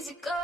easy go.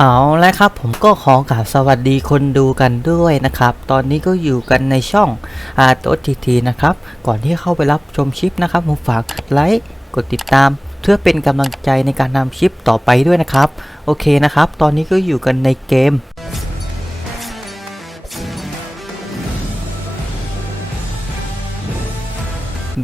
เอาละครับผมก็ขอกราบสวัสดีคนดูกันด้วยนะครับ ตอนนี้ก็อยู่กันในช่องอาโตทีทีนะครับ ก่อนที่เข้าไปรับชมคลิปนะครับผมฝากไลค์กดติดตามเพื่อเป็นกำลังใจในการทำคลิปต่อไปด้วยนะครับ โอเคนะครับ ตอนนี้ก็อยู่กันในเกม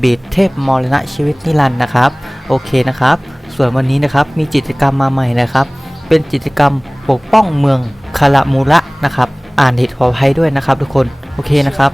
บีดเทพมรณะชีวิตนิรันดร์นะครับ โอเคนะครับ ส่วนวันนี้นะครับมีกิจกรรมมาใหม่นะครับ เป็นกิจกรรมปกป้องเมืองคารามูระนะครับ อ่านผิดขออภัยด้วยนะครับ ทุกคนโอเคนะครับ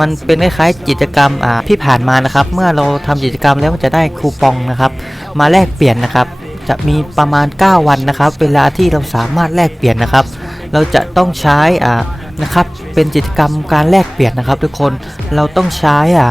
มันเป็นคล้ายๆกิจกรรมอ่าที่ผ่านมานะครับ เมื่อเราทำกิจกรรมแล้วจะได้คูปองนะครับ มาแลกเปลี่ยนนะครับ จะมีประมาณ 9 วันนะครับ เวลาที่เราสามารถแลกเปลี่ยนนะครับ เราจะต้องใช้อ่านะครับ เป็นกิจกรรมการแลกเปลี่ยนนะครับ ทุกคนเราต้องใช้อ่า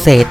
เศษ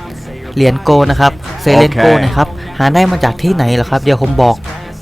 เหรียญโกนะครับเศษเหรียญโกโอเคนะครับหาได้มาจากที่ไหนเหรอครับเดี๋ยวผมบอก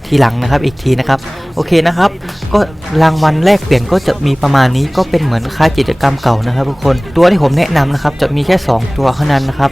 ทีหลังนะครับอีกทีนะครับโอเคนะครับ ก็รางวัลแลกเปลี่ยนก็จะมีประมาณนี้ก็เป็นเหมือนค่ากิจกรรมเก่านะครับทุกคนตัวที่ผมแนะนำนะครับจะมีแค่ 2 ตัวเท่านั้นนะครับ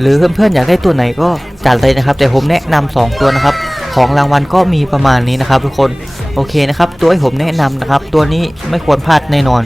หรือเพื่อนๆอยากได้ตัวไหนก็จัดเลยนะครับ แต่ผมแนะนำ2ตัวนะครับ ของรางวัลก็มีประมาณนี้นะครับทุกคนโอเคนะครับตัวที่ผมแนะนำนะครับ ตัวนี้ไม่ควรพลาดแน่นอน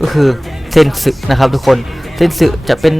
ก็คือเซนสึนะครับทุกคนเซนสึจะเป็น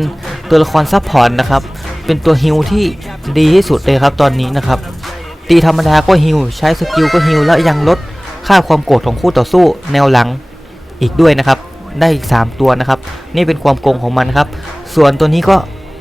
ตัวละครซับพอร์ตนะครับ เป็นตัวฮิลที่ดีที่สุดเลยครับตอนนี้นะครับ ตีธรรมดาก็ฮิลใช้สกิลก็ฮิลแล้วยังลดค่าความโกรธของคู่ต่อสู้แนวหลังอีกด้วยนะครับ ได้อีก 3 ตัวนะครับ นี่เป็นความโกงของมันครับ ส่วนตัวนี้ก็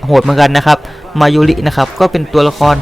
โหดเหมือนกันนะครับ มายุรินะครับ ก็เป็นตัวละคร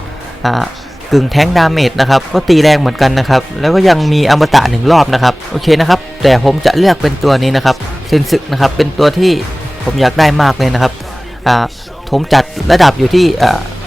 อ่ากึ่งแท้งดาเมจนะครับ ก็ตีแรงเหมือนกันนะครับ แล้วก็ยังมีอมตะหนึ่งรอบนะครับ โอเคนะครับ แต่ผมจะเลือกเป็นตัวนี้นะครับ เซนสึกนะครับ เป็นตัวที่ผมอยากได้มากเลยนะครับอ่า ผมจัดระดับอยู่ที่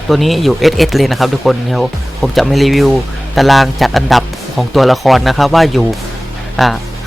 ตัวนี้อยู่ SS เลยนะครับทุกคนเดี๋ยวผมจะมารีวิวตารางจัดอันดับของตัวละครนะครับว่าอยู่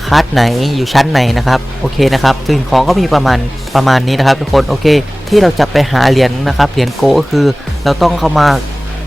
คาดไหนอยู่ชั้นไหนนะครับโอเคนะครับสิ่งของก็มีประมาณประมาณนี้นะครับทุกคนโอเค ที่เราจะไปหาเหรียญนะครับเหรียญโกก็คือ เราต้องเข้ามา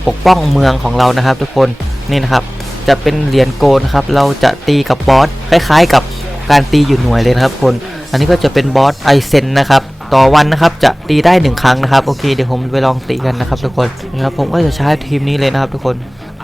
ปกป้องเมืองของเรานะครับ ทุกคนนี่นะครับจะเป็นเหรียญโกนะครับเราจะตีกับบอสคล้าย ๆ กับการตีอยู่หน่วยเลยนะครับคน อันนี้ก็จะเป็นบอสไอเซนนะครับ ต่อวันนะครับจะตีได้หนึ่งครั้งนะครับโอเคเดี๋ยวผมไปลองตีกันนะครับทุกคนนะครับผมก็จะใช้ทีมนี้เลยนะครับทุกคน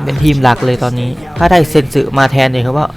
เป็นทีมหลักเลยตอนนี้ ถ้าได้เซนสึมาแทนเนี่ยครับว่า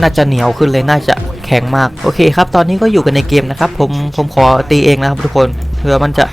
น่าจะเหนียวขึ้นเลยน่าจะแข็งมากโอเคครับ ตอนนี้ก็อยู่กันในเกมนะครับ ผมผมขอตีเองนะครับทุกคนเผื่อมันจะ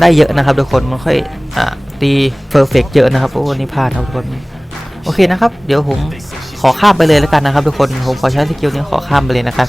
ได้เยอะนะครับทุกคนมันค่อยอ่าตีเพอร์เฟกเยอะนะครับโอ้นนี้พลาดครับทุกคนโอเคนะครับ เดี๋ยวผมขอข้ามไปเลยแล้วกันนะครับทุกคนผมขอใช้สกิลนี้ขอข้ามไปเลยนะครับ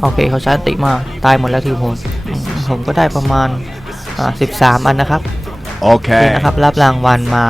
โอเคเขาใช้ติมาตายหมดแล้วทีมผม ผมก็ได้ประมาณอ่า13 อันนะครับ โอเค Okay. นะครับ รับรางวัลมา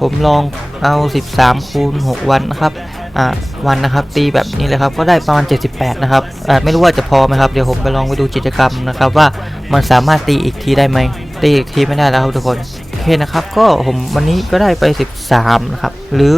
ผมลองเอา 13 คูณ 6 วันนะครับอ่าวันนะครับตีแบบนี้เลยครับก็ได้ประมาณ 78 นะครับอ่าไม่รู้ว่าจะพอไหมครับเดี๋ยวผมไปลองไปดูกิจกรรมนะครับ ว่ามันสามารถตีอีกทีได้ไหมตีอีกทีไม่ได้แล้วครับทุกคนโอเคนะครับก็ผมวันนี้ก็ได้ไป 13 นะครับ หรือ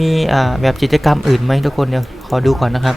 มีอ่าแบบกิจกรรมอื่นไหมทุกคนเดี๋ยวขอดูก่อนนะครับ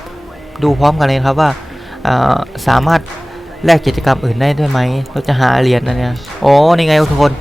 ดูพร้อมกันเลยนะครับว่าอ่าสามารถ แลกกิจกรรมอื่นได้ด้วยไหม เราจะหาเหรียญนะเนี่ยโอ้นี่ไงทุกคน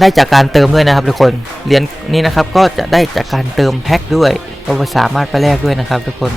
ได้จากการเติมด้วยนะครับทุกคน เหรียญนี้นะครับก็จะได้จากการเติมแพ็คด้วยก็สามารถไปแลกด้วยนะครับ ทุกคน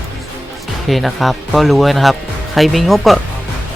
โอเคนะครับ ก็รู้ไว้นะครับ ใครมีงบก็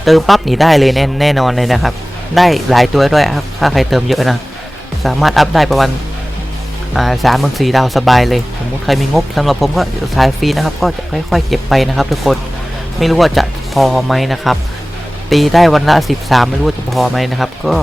เติมปั๊บหนีได้เลยแน่แน่นอนเลยนะครับ ได้หลายตัวด้วยครับ ถ้าใครเติมเยอะนะ สามารถอัพได้ประมาณอ่าสามถึงสี่ดาวสบายเลย สมมติใครมีงบสำหรับผมก็สายฟรีนะครับ ก็จะค่อยๆเก็บไปนะครับ ทุกคน ไม่รู้ว่าจะพอไหมนะครับ ตีได้วันละ 13 ไม่รู้ว่าจะพอไหมนะครับ ก็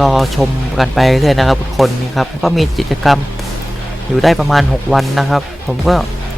รอชมกันไปเรื่อยนะครับทุกคนนี่ครับก็มีกิจกรรมอยู่ได้ประมาณ 6 วันนะครับ ผมก็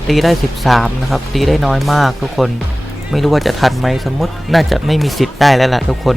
ตีได้ 13 นะครับ ตีได้น้อยมากทุกคนไม่รู้ว่าจะทันไหมสมมติน่าจะไม่มีสิทธิ์ได้แล้วล่ะทุกคน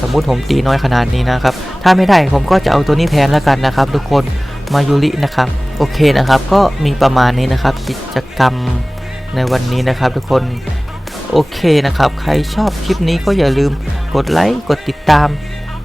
สมมุติผมตีน้อยขนาดนี้นะครับ ถ้าไม่ได้ผมก็จะเอาตัวนี้แทนแล้วกันนะครับ ทุกคนมายูรินะครับโอเคนะครับ ก็มีประมาณนี้นะครับ กิจกรรมในวันนี้นะครับ ทุกคน โอเคนะครับ ใครชอบคลิปนี้ก็อย่าลืมกดไลค์ กดติดตาม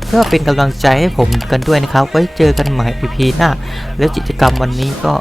เพื่อเป็นกำลังใจให้ผมกันด้วยนะครับ ไว้เจอกันใหม่ EP หน้า แล้วกิจกรรมวันนี้ก็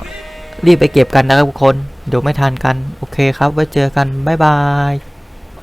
รีบไปเก็บกันนะครับทุกคน เดี๋ยวไม่ทันกัน โอเคครับ ไว้เจอกัน บ๊ายบาย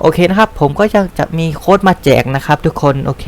โอเคนะครับ ผมก็ยังจะมีโค้ดมาแจกนะครับทุกคนโอเค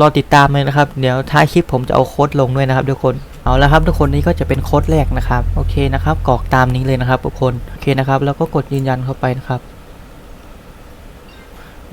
รอติดตามเลยนะครับ เดี๋ยวท้ายคลิปผมจะเอาโค้ดลงด้วยนะครับ ทุกคนเอาละครับทุกคนนี่ก็จะเป็นโค้ดแรกนะครับโอเคนะครับกรอกตามนี้เลยนะครับทุกคนโอเคนะครับแล้วก็กดยืนยันเข้าไปนะครับ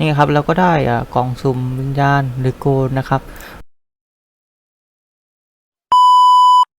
นี่ครับเราก็ได้อ่ากล่องสุ่มวิญญาณหรือโกลนะครับ